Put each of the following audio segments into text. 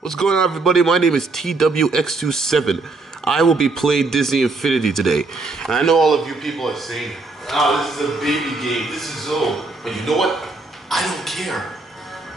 What's going on, everybody? My name is TWX27. I will be playing Disney Infinity today. And I know all of you people are saying, oh, this is a baby game, this is old. But you know what? I don't care.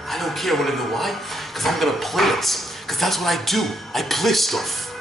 I don't care. Want to know why? Because I'm to play it. Because that's what I do. I play stuff.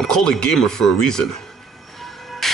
I'm called a gamer for a reason.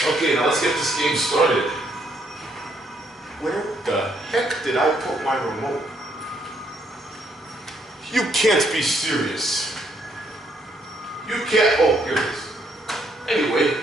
Okay, now let's get this game started. Where the heck did I put my remote? You can't be serious. You can't. Oh, here it is. Anyway,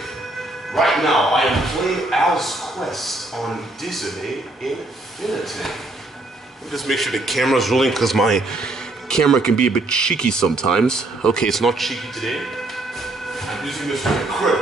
right now I am playing Al's Quest on Disney Infinity. Let me just make sure the camera's rolling because my camera can be a bit cheeky sometimes. Okay, it's not cheeky today. I'm using this for the crib.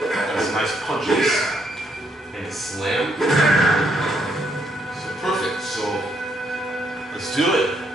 That's nice punches and a slam. So perfect. So let's do it.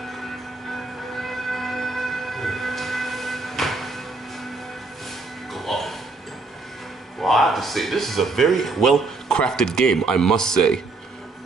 Say, this is a very well crafted game, I must say.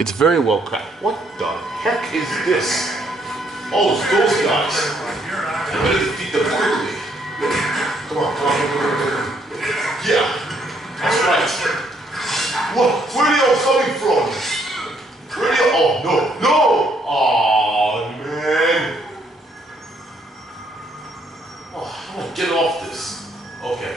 It's very well crafted. What the heck is this? Oh, it's those guys. I better defeat them quickly. Come on, come on, come on, come on. Yeah, that's right. What? Where are they all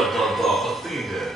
a, thing there.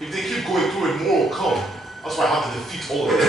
If they keep going through it, more will come. That's why I have to defeat all of them.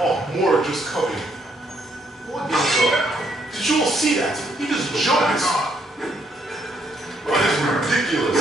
Oh, more are just coming. What the the? Did you all see that? He just jumped. That is ridiculous.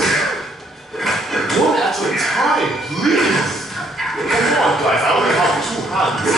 One at a time, please. Come on, guys. I only have two hands.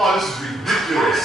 Oh, this is ridiculous.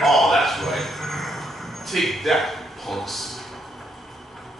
Oh, that's right. Take that, punks.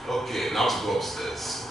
Okay, now to go upstairs.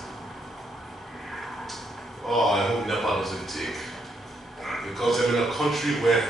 Oh, I hope Nepal doesn't take. Because I'm in a country where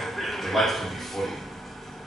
the light can be funny.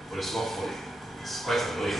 But it's not funny. It's quite annoying.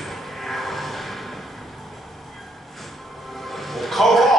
Oh,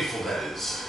that is.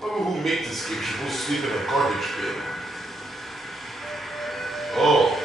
Who made this game should go sleep in a garbage bin. Oh.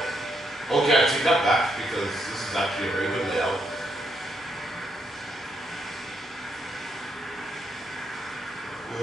Okay, I take that back because this is actually a very good layout.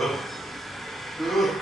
Ugh. Ugh.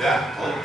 That, punk.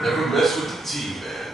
Never mess with the T, man.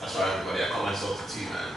That's right, everybody. I call myself the T, man.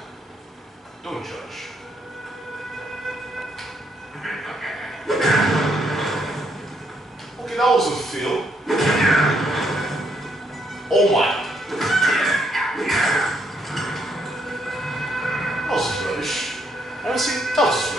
Don't judge. Okay, that was a fail. Oh my. That was rubbish. Honestly, that was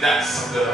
just the,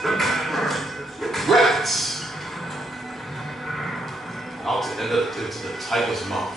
sucker. Rats. To end up into the tiger's mouth.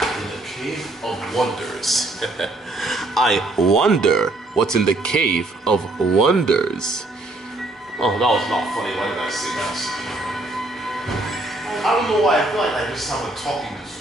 In the cave of wonders. I wonder what's in the cave of wonders. Oh, that was not funny. Why did I say that? I don't know why. I feel like I just have a talking disorder.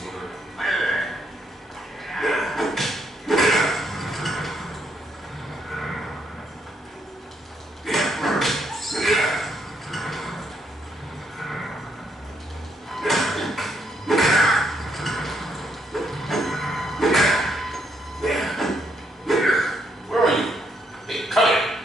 Hey, come here.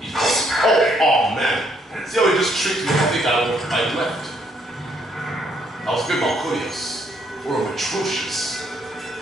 He- Oh, oh man. See how he just tricked me? I think I, I left. I was good Malconius. Or atrocious.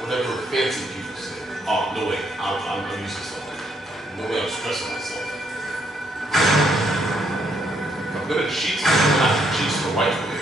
Whatever fancy people say. Oh, no way. I'm, I'm, I'm using something. No way I'm stressing myself. If I'm gonna cheat, I'm gonna have to cheat the right way.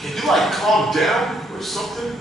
Can you like calm down something?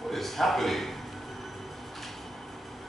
What is happening?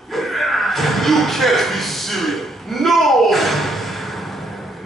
You can't be serious. No!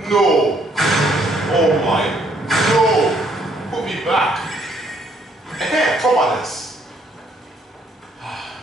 No! Oh my. No! Put me back. Eh, come on this. Ah,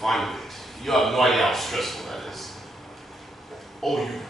find it. You have no idea how stressful that is. Oh, you.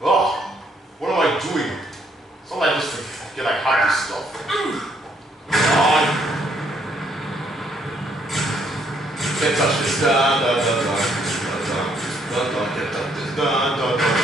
Oh, what am I doing? It's not like just forget I have this stuff. Ah, can't touch this. Da, da, da, da, da, da, da, da, can't touch this. Da, da, da, da,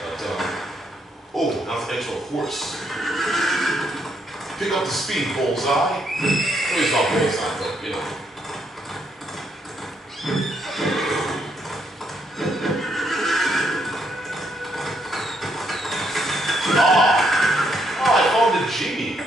da, da. Oh, a horse. Pick up the speed, bullseye. Maybe it's not bullseye, but you know. Ah, oh, I found the genie.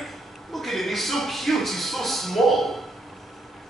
Look at him, he's so cute, he's so small.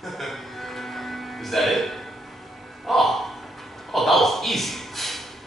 Is that it? Oh. Oh, that was easy.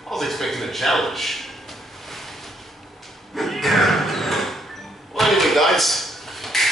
I was expecting a challenge. Well, anyway, guys,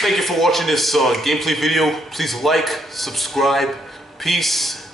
thank you for watching this uh, gameplay video. Please like, subscribe, peace,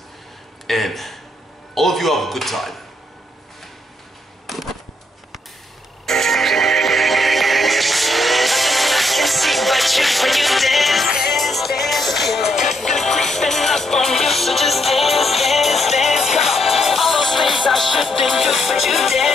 and all of you have a good time. you when